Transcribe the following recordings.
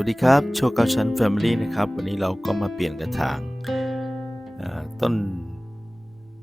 วัสดีครับโชคเก้าชั้น Family นะครับ วันนี้เราก็มาเปลี่ยนกระถางต้น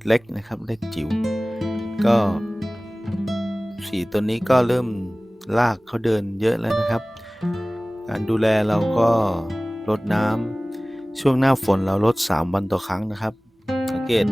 เล็กนะครับเล็กจิ๋วก็สีต้นนี้ก็เริ่มลากเขาเดินเยอะแล้วนะครับ การดูแลเราก็รดน้ำช่วงหน้าฝนเราลด 3 วันต่อครั้งนะครับสังเกต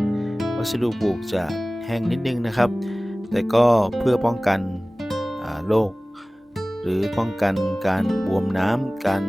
วัสดุปลูกจะแห้งนิดนึงนะครับ แต่ก็เพื่อป้องกันโรค หรือป้องกันการบวมน้ำการ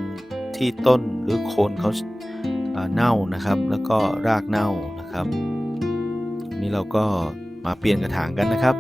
ที่ต้นหรือโคนเขาเน่านะครับ แล้วก็รากเน่านะครับวันนี้เราก็มาเปลี่ยนกระถางกันนะครับ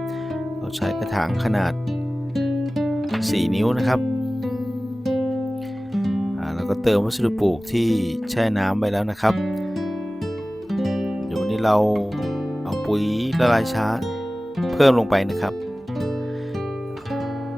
เราใช้กระถางขนาด 4 นิ้วนะครับแล้วก็เติมวัสดุปลูกที่แช่น้ำไปแล้วนะครับ เดี๋ยววันนี้เราเอาปุ๋ยละลายช้าเพิ่มลงไปนะครับ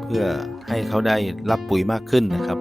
เพื่อ ให้เขาได้รับปุ๋ยมากขึ้นนะครับ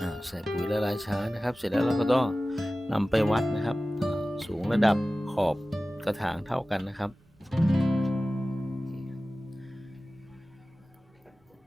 อ่าใส่ปุ๋ยละลายช้านะครับ เสร็จแล้วเราก็ต้องนำไปวัดนะครับ สูงระดับขอบกระถางเท่ากันนะครับ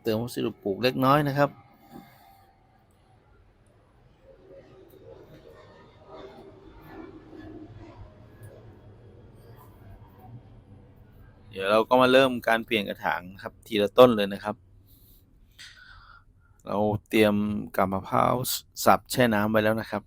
เติมวัสดุปลูกเล็กน้อยนะครับ เดี๋ยวเราก็มาเริ่มการเปลี่ยนกระถางครับ ทีละต้นเลยนะครับ เราเตรียมกาบมะพร้าวสับแช่น้ำไว้แล้วนะครับ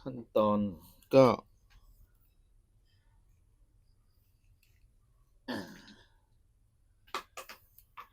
ขั้นตอนก็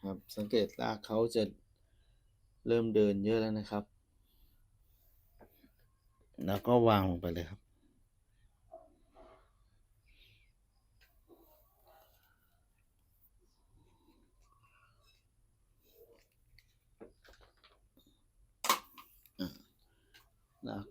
ครับสังเกตรากเขาจะเริ่มเดินเยอะแล้วนะครับ แล้วก็วางลงไปเลยครับ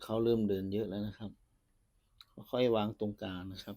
เขาเริ่มเดินเยอะแล้วนะครับ ค่อยๆวางตรงกลางนะครับ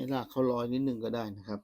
ให้รากเขาลอยนิดนึงก็ได้นะครับ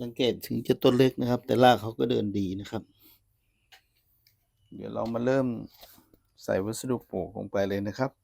สังเกตถึงจะต้นเล็กนะครับ แต่รากเขาก็เดินดีนะครับ เดี๋ยวเรามาเริ่มใส่วัสดุปลูกลงไปเลยนะครับ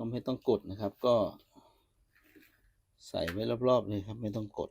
ก็ไม่ต้องกดนะครับ ก็ใส่ไว้รอบๆเลยครับ ไม่ต้องกด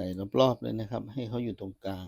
ใส่รอบๆเลยนะครับ ให้เขาอยู่ตรงกลาง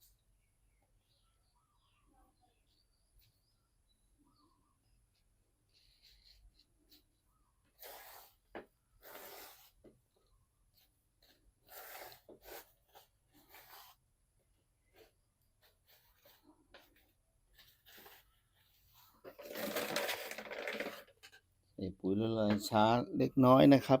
อนช้าเล็กน้อยนะครับ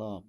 รอบ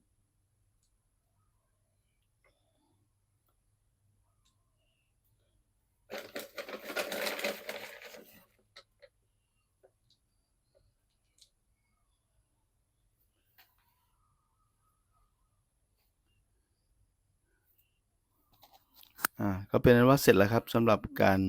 อ่าก็เป็นว่าเสร็จแล้วครับสำหรับการ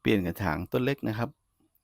เปลี่ยนกระถางต้นเล็กนะครับ